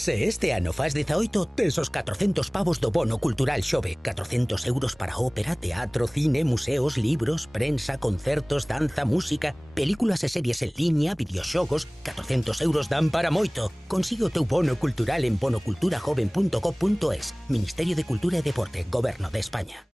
Se este ano faz 18, tes os 400 pavos do bono cultural xove. 400 euros para ópera, teatro, cine, museos, libros, prensa, concertos, danza, música, películas e series en línea, videoxogos. 400 euros dan para moito. Consigue o teu bono cultural en bonoculturajoven.co.es. Ministerio de Cultura e Deporte, Goberno de España.